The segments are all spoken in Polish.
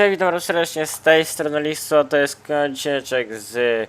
Cześć, witam serdecznie z tej strony Listo, to jest Kącieczek z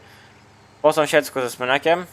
po sąsiedzku ze Smonakiem.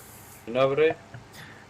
Dzień dobry.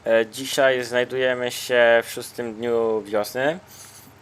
E, Dzisiaj znajdujemy się w szóstym dniu wiosny.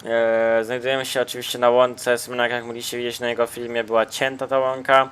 E, Znajdujemy się oczywiście na łące Smonak, jak mogliście widzieć na jego filmie, była cięta ta łąka.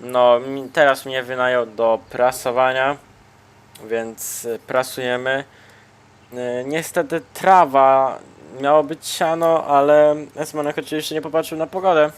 No, teraz mnie wynajął do prasowania, więc prasujemy. E, Niestety trawa miało być siano, ale Esmonek oczywiście nie popatrzył na pogodę.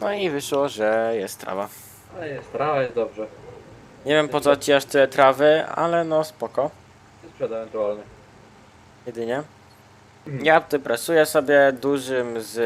No i wyszło, że jest trawa. Ale jest, trawa jest dobrze. Nie wiem po co ci aż tyle trawy, ale no spoko. Sprzed ewentualnie. Jedynie. Ja tutaj prasuję sobie dużym z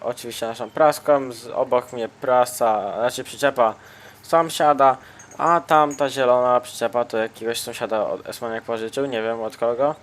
oczywiście naszą praską, z obok mnie prasa, znaczy przyczepa sąsiada, a tamta zielona przyczepa to jakiegoś sąsiada od Esmaniak pożyczył, nie wiem od kogo.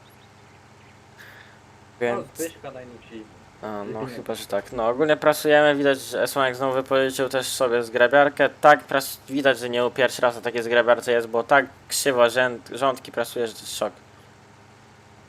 No, Więc, najnowsi. a, no chyba, że tak. No ogólnie prasujemy, widać, że Esmaniak znowu wypożyczył też sobie zgrabiarkę. Tak, pras widać, że nie pierwszy raz na takie zgrabiarce jest, bo tak krzywo rząd rządki prasuje, że to jest szok.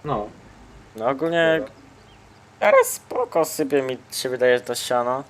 No. No ogólnie Teraz spoko sypie mi się wydaje, że to siano.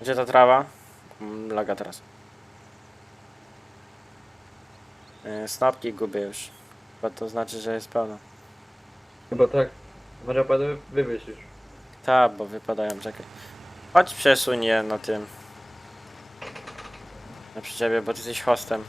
Gdzie ta trawa? Mm, Laga teraz. Yy, Snopki gubię już. Chyba to znaczy, że jest pełno. Chyba tak. Może będę wywieźć już. Ta, bo wypadają, czekaj. Chodź przesuń je na tym. Na przyczepie, bo ty jesteś hostem.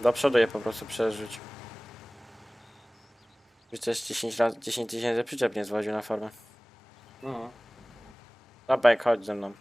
Do przodu je po prostu przerzuć. Już też 10 razy 10 tysięcy przyczep nie zwoził na formę. No. Snapek, chodź ze mną.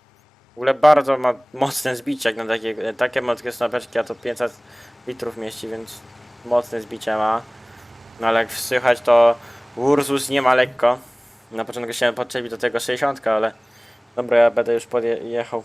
W ogóle bardzo ma mocne zbicie, jak na takie, takie mocne snapeczki, a to 500 litrów mieści, więc mocne zbicie ma. No ale jak słychać to Ursus nie ma lekko. Na początku się podczepił do tego 60, ale dobra, ja będę już podjechał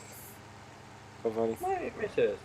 powoli. No i wiecie jest.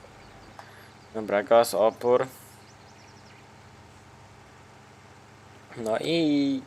Dobra, gaz, opór. No i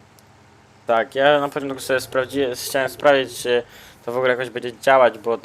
tak, ja na początku sobie sprawdziłem, chciałem sprawdzić, czy to w ogóle jakoś będzie działać, bo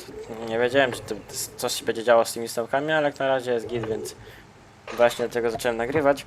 nie wiedziałem, czy to, coś się będzie działo z tymi stałkami, ale jak na razie jest git, więc właśnie dlatego zacząłem nagrywać.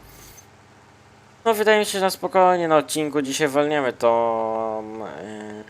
No wydaje mi się, że na spokojnie na odcinku dzisiaj wolniemy to yy,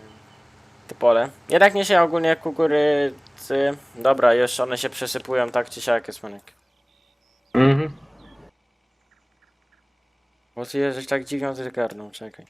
to pole. Jednak nie się ogólnie kukurydzy. Dobra, już one się przesypują tak czy siak, jest manek. Mhm. Bo ty jesteś tak dziwnie zgarną, czekaj.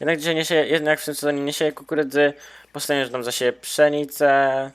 Jednak dzisiaj nie się, jednak w tym sezonie nie sieje kukurydzy, postanowiłem, że tam zasieję pszenicę,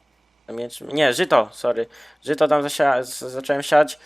nie, żyto, sorry, żyto tam zasia, zacząłem siać,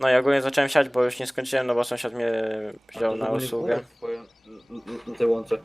no i ogólnie zacząłem siać, bo już nie skończyłem, no bo sąsiad mnie wziął na usługę, Na tej łące.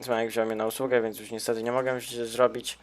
Zmanek wziął mnie na usługę, więc już niestety nie mogę już zrobić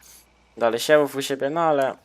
dalej siewów u siebie, no ale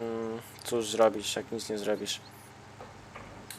mm, cóż zrobisz, jak nic nie zrobisz.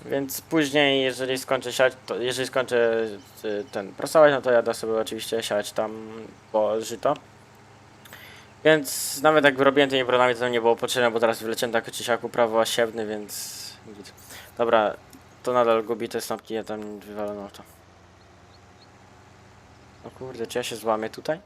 Więc później, jeżeli skończę siać, to jeżeli skończę y, ten prasować, no to jadę sobie oczywiście siać tam po żyto. Więc nawet jak robiłem tymi bronami, to nie było potrzebne, bo teraz wyleciałem tak czy siak prawo siewny, więc... Dobra, to nadal gubi te snopki, ja tam wywalono to. O kurde, czy ja się złamię tutaj?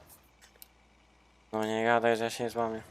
No nie gadaj, że ja się nie złamię.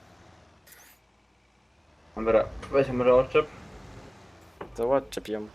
Dobra, weź może odczep. To odczep ją.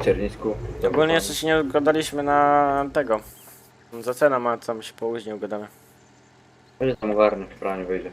Na ściernisku. Ogólnie jeszcze się nie ugadaliśmy na tego. Za cenę ma, co my się później ugadamy. Będzie tam ogarnę, w praniu wyjdzie.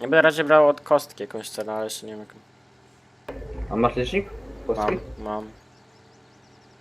Nie będę raczej brał od kostki jakąś cenę, ale jeszcze nie wiem jaką. A masz licznik? Polski? Mam, mam.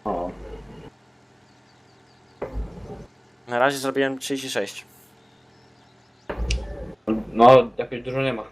O. Na razie zrobiłem 36. No, jakoś dużo nie ma.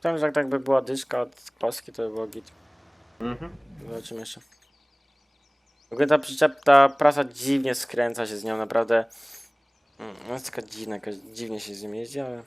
Tam, jak tak by była dyszka od kostki, to by było git. Mhm. Zobaczymy jeszcze. W ogóle ta przyczep, ta prasa dziwnie skręca się z nią, naprawdę. Mm, no jest taka dziwna, jakaś dziwnie się z nią jeździ, ale...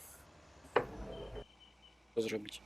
Co zrobić?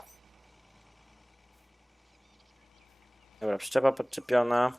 Dobra, przyczepa podczepiona.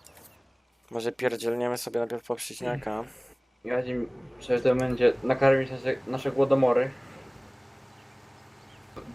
Może pierdzielniemy sobie najpierw poprzeczniaka. Ja ci przecież to będzie nakarmić nasze, nasze głodomory.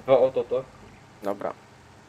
Dwa oto to. Dobra.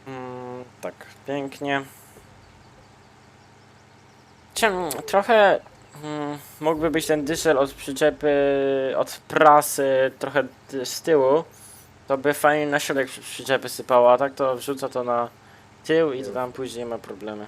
Mm, tak, pięknie. Czym, trochę Hmm, mógłby być ten dyszel od przyczepy, od prasy trochę z tyłu. To by fajnie na środek przy- przyczepy sypało, a tak to wrzuca to na tył i to tam później ma problemy.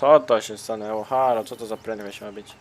Co to się stanęło? Halo, co to za prędkość ma być?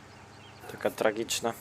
Taka tragiczna.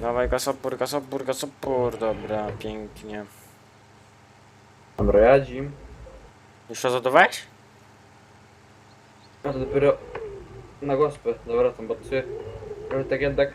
Dawaj gasopór, gasopór, gasopór. Dobra, pięknie. Dobra, jadzim. Już rozładowałeś? No to dopiero na gospę zawracam, bo czuję, że tak jednak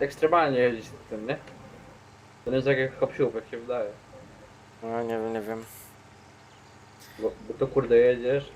ekstremalnie jeździć z tym, nie? To nie jest tak jak hopsiłów, jak się wydaje. No nie wiem, nie wiem. Bo, bo to kurde jedziesz.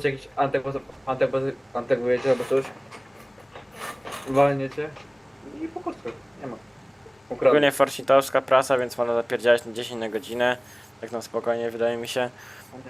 Ci jakiś antek, antek, antek wyjedzie, albo coś. Walnie cię. I po prostu nie ma. Ogólnie forshitowska prasa, więc można zapierdziałać na 10 na godzinę. Tak na spokojnie wydaje mi się.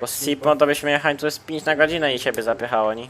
Bo z Sipą to byśmy jechali tu jest 5 na godzinę i siebie zapiechało, nie?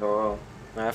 No. No ale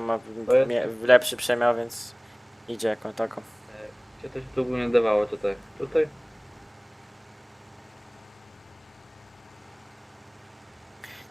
ma To jest- mie- lepszy przemiał, więc idzie jako tako. Gdzie to się tu ogólnie dawało tutaj? Tutaj?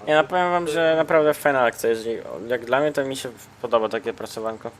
Nie no powiem wam, że naprawdę fajna akcja. Jeżeli, jak dla mnie to mi się podoba takie prasowanko.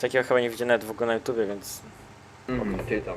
Takiego chyba nie widziałem nawet w ogóle na YouTubie, więc Mhm, czyli tam.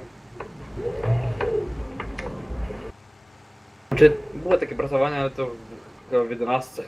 Czy było takie prasowanie, ale to w- chyba w 11.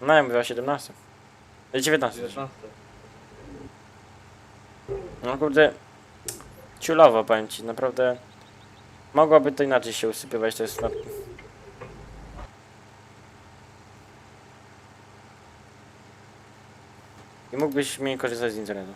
no ja mówię o 17. E, 19. 19. No kurde, ciulowo powiem ci, naprawdę mogłoby to inaczej się usypywać, to jest na... I mógłbyś mniej korzystać z internetu.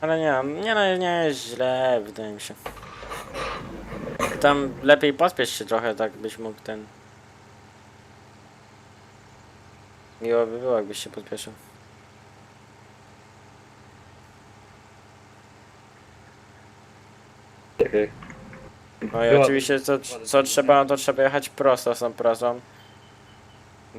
Ale nie, nie, no, nie jest źle, wydaje mi się. Tam lepiej pospiesz się trochę, tak byś mógł ten... Miło by było, jakbyś się pospieszył. Czekaj. No i oczywiście co, co trzeba, no to trzeba jechać prosto z tą prasą,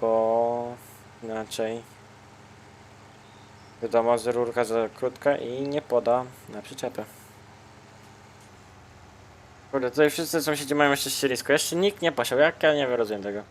bo inaczej wiadomo, że rurka za krótka i nie poda na przyczepę. Kurde, tutaj wszyscy sąsiedzi mają jeszcze ścielisko, jeszcze nikt nie posiał, jak ja nie rozumiem tego.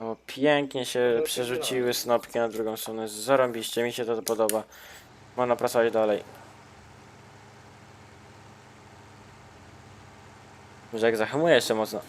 O, pięknie się przerzuciły snopki na drugą stronę, zarąbiście, mi się to podoba. Można pracować dalej. Że jak zahamuje jeszcze mocno.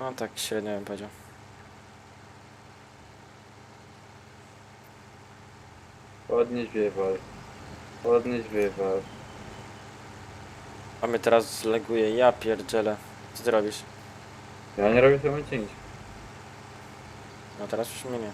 No tak średnio bym powiedział. Podnieś wiewal. Podnieś wiewal. A mnie teraz zleguje, ja pierdzielę. Co ty robisz? Ja nie robię tego nic. No teraz już mnie nie.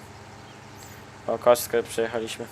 O, kostkę przejechaliśmy.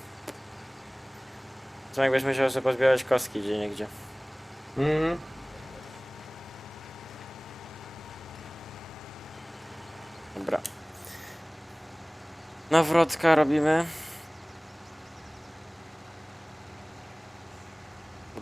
Co jakbyś musiał sobie pozbierać kostki gdzie niegdzie. Mhm. Dobra. Nawrotka robimy.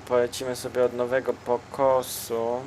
Polecimy sobie od nowego pokosu.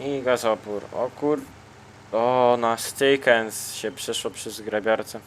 I gazopór. O kur... O, na stykens się przeszło przez grabiarce.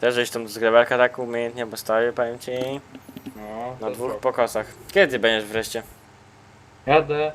Też żeś tą zgrabiarkę tak umiejętnie postawił, powiem ci. No, Na dwóch pokosach. Kiedy będziesz wreszcie? Jadę.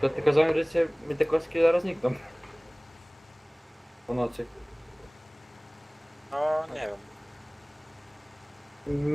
To tylko zamierzycie, mi te kostki zaraz znikną. Po nocy. No, nie wiem.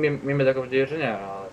Mie- Miejmy taką nadzieję, że nie, ale...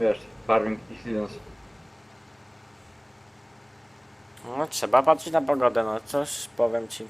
Wiesz, farming i silence. No, trzeba patrzeć na pogodę, no cóż, powiem ci.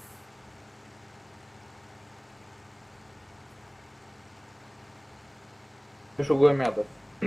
Już ogółem jadę.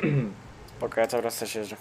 Spoko, ja cały raz też jeżdżę.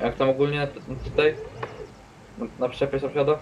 Jak tam ogólnie tutaj? Na- Na przyczepie sąsiada?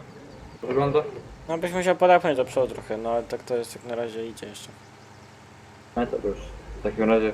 Wygląda? No, byś musiał podepchnąć do przodu trochę, no ale tak to jest, jak na razie idzie jeszcze. No to już. W takim razie.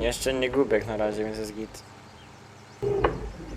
Jeszcze nie gubię jak na razie, więc jest git.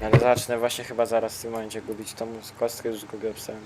Ale zacznę właśnie chyba zaraz w tym momencie gubić tą kostkę, już zgubię obstałem.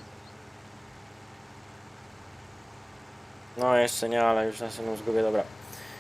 No, jeszcze nie, ale już następną zgubię, dobra.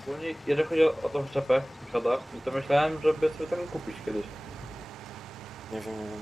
Ogólnie, jeżeli chodzi o, o tą szczepę sąsiada, to myślałem, żeby sobie taką kupić kiedyś. Nie wiem, nie wiem.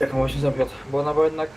Jaką właśnie zamknął? Bo ona była jednak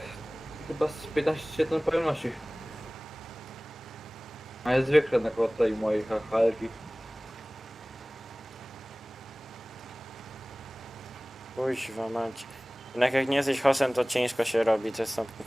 chyba z 15 ton pojemności. A jest zwykle na koło tej mojej halki. Kuźwa mać. Jednak jak nie jesteś hostem, to ciężko się robi te stopki.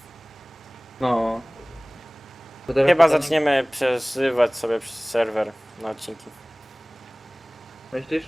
No. Chyba zaczniemy przesyłać sobie przez serwer na odcinki. Myślisz?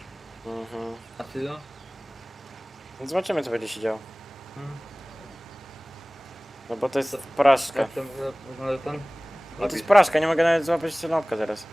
Mhm. A ty no? Zobaczymy co będzie się działo. Hmm. No bo to jest porażka. Jak ten? No to jest porażka, nie mogę nawet złapać celowka teraz.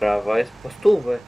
Prawa jest po stówę.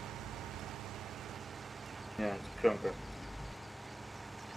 Nie, jest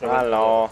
Halo.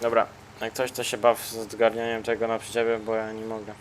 Dobra, jak coś to się baw z zgarnianiem tego na przyczepie, bo ja nie mogę.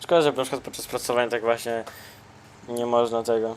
Szkoda, że na przykład podczas pracowania tak właśnie nie można tego.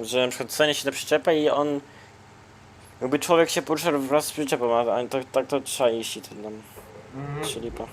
Że na przykład stanie się na przyczepę i on... Jakby człowiek się porusza wraz z przyczepą, a to, tak to trzeba iść i to tam Mhm. trzy lipa.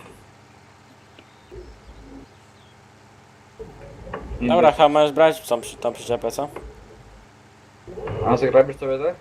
Nie Dobra, chyba możesz brać przy- tą przyczepę, co? A zagrabisz sobie tak?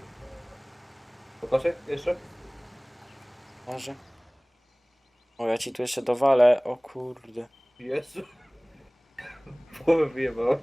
Pokażę jeszcze? Może. O, ja ci tu jeszcze dowalę, o kurde. Jezu. Połowę wyjebało.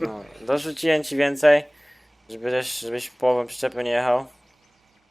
No, dorzuciłem ci więcej, żeby też, żebyś połową przyczepy nie jechał.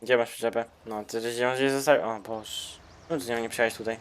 Gdzie masz przyczepę? No, ty gdzie masz gdzieś zostawić? O boż. No ty nie, nie przyjechałeś tutaj.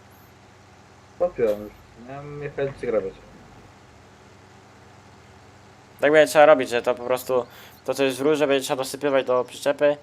Podpiąłem już. Miałem jechać zagrabiać. Tak będzie trzeba robić, że to po prostu to co jest w rurze będzie trzeba dosypywać do przyczepy.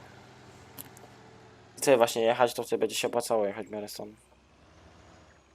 I sobie właśnie jechać, to wtedy będzie się opłacało jechać w miarę stąd.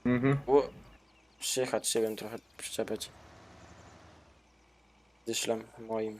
Mhm. U, Przyjechać szybem trochę przyczepiać. Dyszlem moim.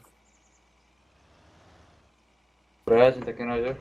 Brać w takim razie.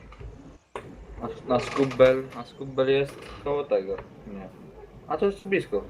Na, na Skubbel, na Skubbel jest koło tego. Nie. A to jest blisko.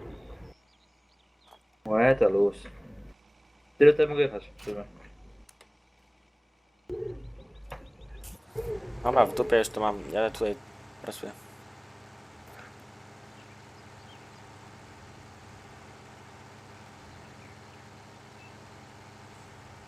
Łe, to luz. Tyle tutaj mogę jechać w sumie. Dobra, w dupie już to mam, ja tutaj pracuję.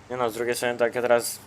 Nie no, z drugiej strony tak ja teraz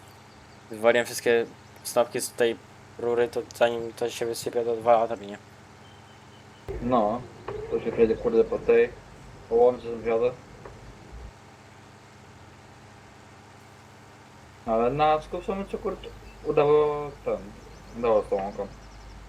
wywaliłem wszystkie stopki z tej rury, to zanim to się wysypie to dwa lata minie. No. To się przejdzie kurde po tej. Połączę wiodę. Ale na Skupsonu co kurde udało ten. Udało tą łąką.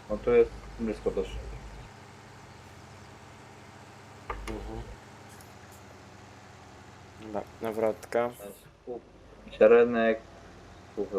No tu jest blisko też. Dobra, nawrotka. Skup, Ziarenek. Skup, e,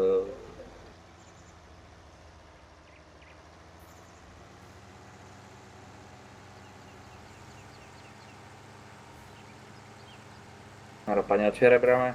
Dobra, pani otwiera bramę.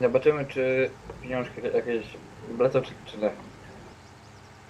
Zobaczymy, czy pieniążki jakieś wlecą, czy, czy nie.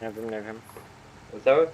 Ja wiem, nie wiem. Wlecały?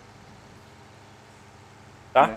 Tak? Nie.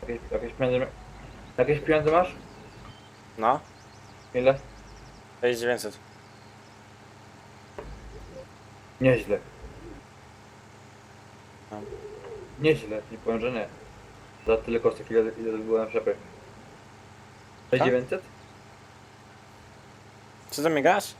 Jakieś, jakieś pieniądze... Jakieś pieniądze masz? No, Ile? 6900. Nieźle. No. Nieźle, nie powiem, że nie. Za tyle kostek, ile, ile byłem w szepie. 6900? Co za mnie gasz?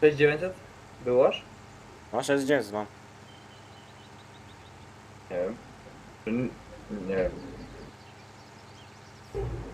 6900? Byłaś? No, 6900 mam. Nie wiem. N- Nie wiem.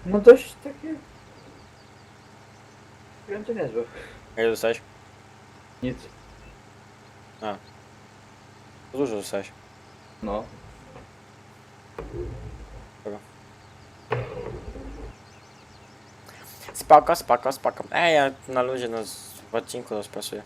No dość takie... Pieniądze niezłe. Ile dostałeś? Nic. Dużo dostałeś. No. Spoko, spoko, spoko. Ej, ja na luzie no, w odcinku to sprasuję.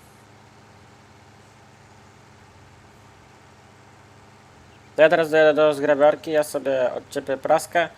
To ja teraz dojadę do zgrabiarki, ja sobie odczepię praskę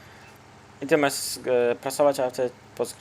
i ty masz e, prasować, a ty pod.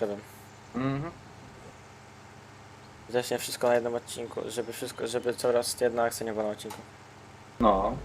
Mhm. Zacznie wszystko na jednym odcinku, żeby wszystko, żeby coraz jedna akcja nie była na odcinku. No.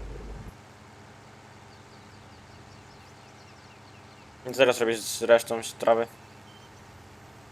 I co teraz robisz z resztą trawy?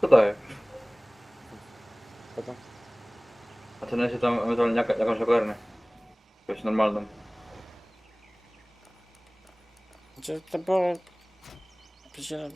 Co daje? Potem? A ten się tam ewentualnie jak, jakąś ogarnę. Jakąś normalną. Znaczy, to było... Przecież...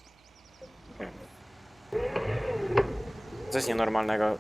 Co jest nienormalnego?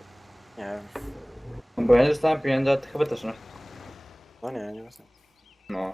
Nie wiem. No bo ja nie dostałem pieniędzy, a ty chyba też nie. No nie, nie wiem. No.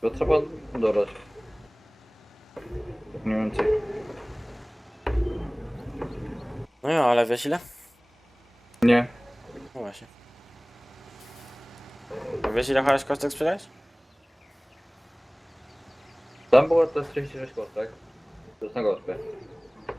To trzeba dodać. Mniej więcej. No jo, ale wiesz ile? Nie. No właśnie. A wiesz ile chociaż kostek sprzedać? Tam było to jest 36 kostek. To jest na gospie.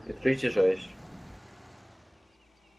I 36.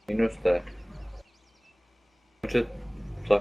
Minus te. Znaczy, co?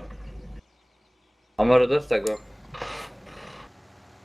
A może to jest tego?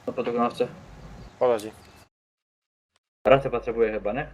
Na fotografce. Pododzi, Rację potrzebuję chyba, nie?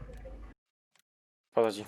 Pododzi.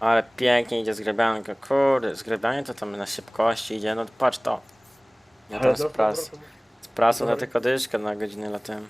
Ale pięknie idzie zgrabianka, kurde, zgrabianie to tam na szybkości idzie, no patrz to. Ja tam z pras, z prasą dobra. tylko dyszkę na godzinę latem.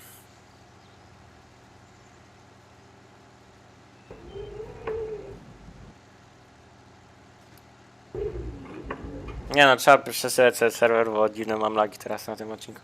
Nie no, trzeba przesyłać serwer, bo dziwne mam lagi teraz na tym odcinku.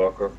Spoko.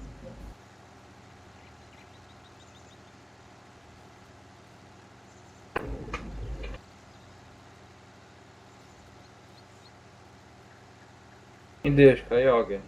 I dyszka, i ogień.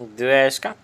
Dyszka?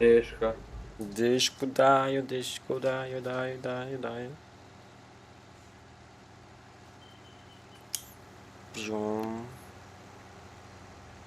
Dyszka. Dyszku daju, dyszku daju, daju, daju, daju.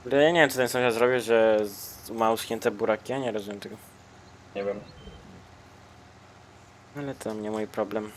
Ale ja nie wiem, co ten sąsiad zrobił, że z- ma uschnięte buraki, ja nie rozumiem tego. Nie wiem. Ale to nie mój problem.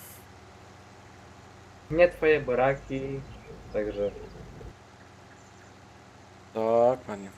Nie twoje baraki, także... Dokładnie.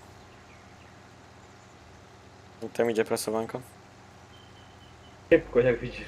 I tam idzie prasowanko. Szybko, jak widzisz.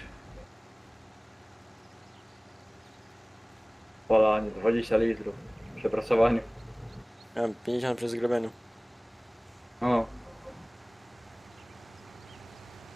Polanie, 20 litrów. W przepracowaniu. Ja mam 50 przy zgrobieniu. O,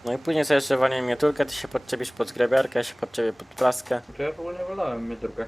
No i później sobie jeszcze walnie miniaturkę, ty się podczepisz pod zgrabiarkę, ja się podczepię pod praskę. czy ja w ogóle nie wolałem miniaturkę.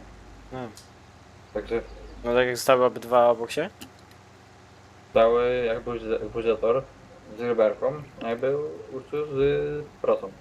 No, Także no tak jak stały obydwa obok się. Cały jak był buziator z ryberką, a jak był Ursus z pracą.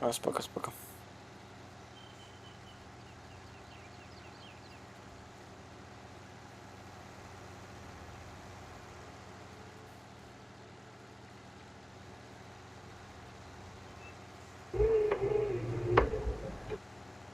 No spoko, spoko.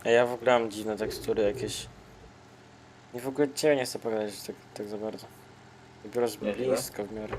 Ej, Ja w ogóle mam dziwne tekstury jakieś. Nie w ogóle ciebie nie chcę pogadać tak, tak za bardzo. Z Nieźle. blisko w miarę.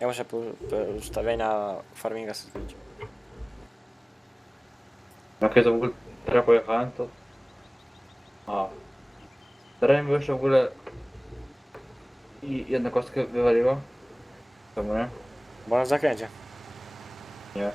Ja muszę po, po ustawienia farminga sobie. Jak ja to w ogóle teraz pojechałem, to... A. Teraz mi jeszcze w ogóle... I jedną kostkę wywaliło. Czemu nie? Bo na zakręcie. Nie.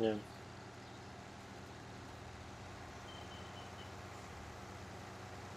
Nie wiem.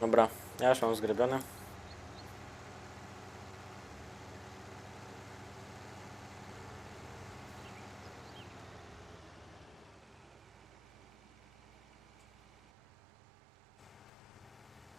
Dobra, ja już mam zgrybione.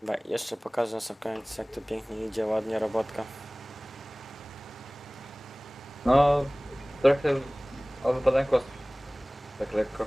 Dobra, jeszcze pokażę na sam jak to pięknie idzie, ładnie robotka. No, trochę o wypadałem kostkę. Tak lekko.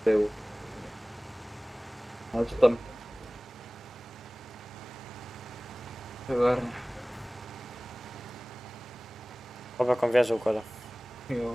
Z tyłu. Ale co tam? Wywarnie. Chłopakom wieżę układa. Jo.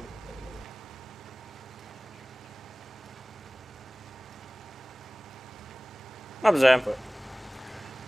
Dobrze.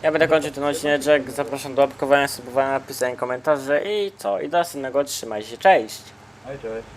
Ja będę kończył ten odcinek. Zapraszam do łapkowania, subowania, napisania komentarzy i co? I do następnego. Trzymaj się. Cześć! I cześć.